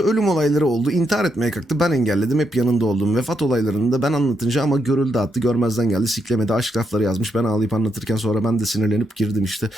ölüm olayları oldu. intihar etmeye kalktı. Ben engelledim. Hep yanında oldum. Vefat olaylarını da ben anlatınca ama görüldü attı. Görmezden geldi. Siklemedi. Aşk lafları yazmış. Ben ağlayıp anlatırken sonra ben de sinirlenip girdim işte.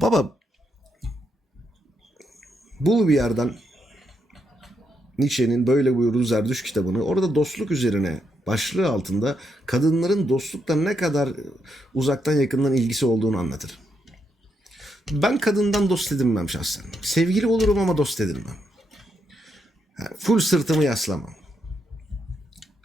Baba bul bir yerden Nietzsche'nin böyle buyurduğu Zerdüş kitabını orada dostluk üzerine başlığı altında kadınların dostlukla ne kadar uzaktan yakından ilgisi olduğunu anlatır. Ben kadından dost edinmem şahsen. Sevgili olurum ama dost edinmem. Yani full sırtımı yaslamam.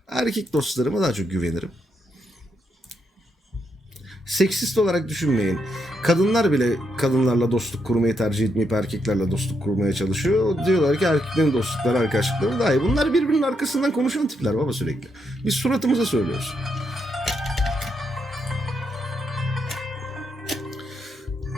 Erkek dostlarıma daha çok güvenirim. Seksist olarak düşünmeyin. Kadınlar bile kadınlarla dostluk kurmayı tercih etmeyip erkeklerle dostluk kurmaya çalışıyor. Diyorlar ki erkeklerin dostlukları, arkadaşlıkları daha iyi. Bunlar birbirinin arkasından konuşan tipler baba sürekli. Biz suratımıza söylüyoruz.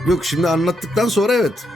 Yok şimdi anlattıktan sonra evet.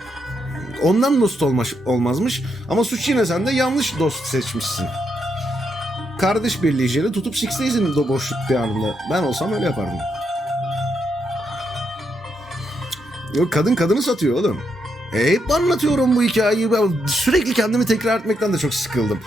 Ondan dost olmaz, olmazmış. Ama suç yine sende yanlış dost seçmişsin. Kardeş birliğiyle tutup Six'teysin o boşluk bir anında. Ben olsam öyle yapardım. Yok kadın kadını satıyor oğlum. E, hep anlatıyorum bu hikayeyi. Ben sürekli kendimi tekrar etmekten de çok sıkıldım.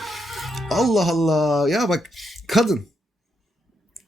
Allah Allah. Ya bak kadın.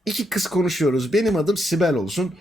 İki kız konuşuyoruz. Benim adım Sibel olsun.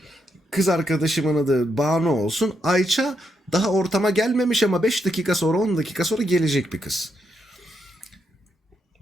Kız arkadaşımın adı Banu olsun. Ayça daha ortama gelmemiş ama 5 dakika sonra 10 dakika sonra gelecek bir kız.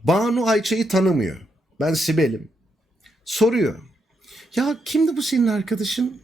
Banu Ayça'yı tanımıyor. Ben Sibel'im. Soruyor. Ya kimdi bu senin arkadaşın?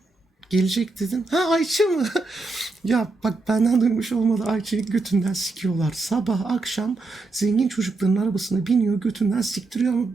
Gelecek dedin. Ha Ayça mı? ya bak benden duymuş olmadı Ayça'yı götünden sikiyorlar. Sabah akşam zengin çocukların arabasına biniyor götünden siktiriyor ama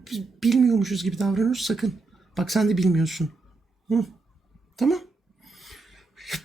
bilmiyormuşuz gibi davranıyoruz sakın. Bak sen de bilmiyorsun. Hı. Tamam.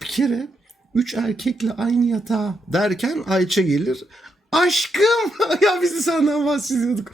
Bir kere üç erkekle aynı yatağa derken Ayça gelir. Aşkım ya biz de senden bahsediyorduk.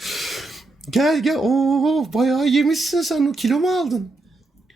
Gel gel. Oo bayağı yemişsin sen. O kilo mu aldın?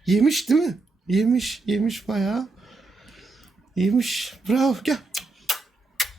Yemiş değil mi? Yemiş, yemiş bayağı. Yemiş. Bravo gel.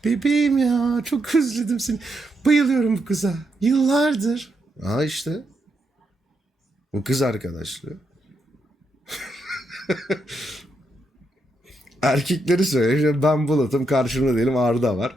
Bebeğim ya çok özledim seni. Bayılıyorum bu kıza. Yıllardır. Ha işte. Bu kız arkadaşlığı. Erkekleri söylüyor. Ben Bulat'ım karşımda değilim Arda var.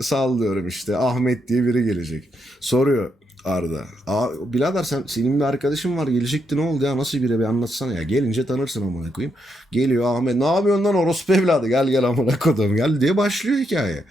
Sallıyorum işte Ahmet diye biri gelecek. Soruyor Arda. Aa, birader sen senin bir arkadaşın var gelecekti ne oldu ya nasıl biri bir anlatsana ya. Gelince tanırsın amına koyayım. Geliyor Ahmet ne yapıyorsun lan orospu evladı gel gel amına kodum gel diye başlıyor hikaye.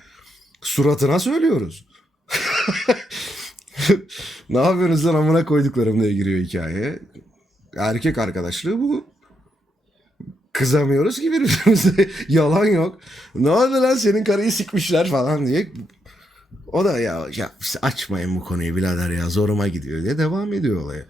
Suratına söylüyoruz. ne yapıyorsunuz lan amına koyduklarım diye giriyor hikaye. Erkek arkadaşlığı bu. Kızamıyoruz ki birbirimize. Yalan yok. Ne oldu lan senin karıyı sikmişler falan diye. O da ya, ya açmayın bu konuyu birader ya zoruma gidiyor diye devam ediyor olaya.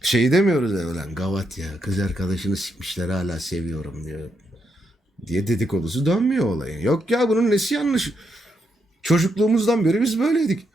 Şey demiyoruz ya lan gavat ya kız arkadaşını sikmişler hala seviyorum diyor. Diye dedikodusu dönmüyor olayın. Yok ya bunun nesi yanlış. Çocukluğumuzdan beri biz böyleydik.